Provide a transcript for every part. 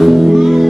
Música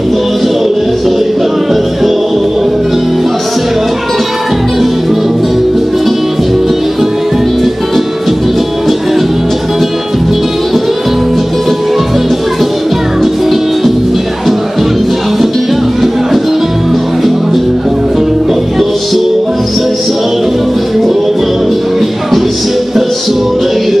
それ